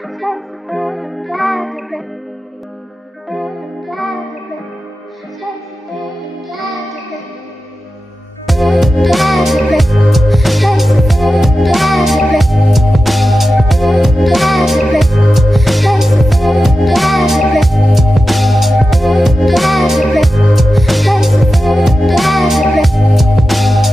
What do you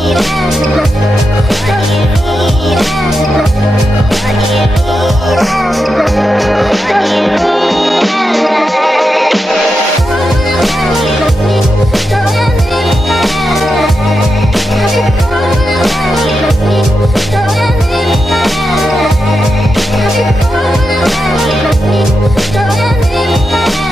need?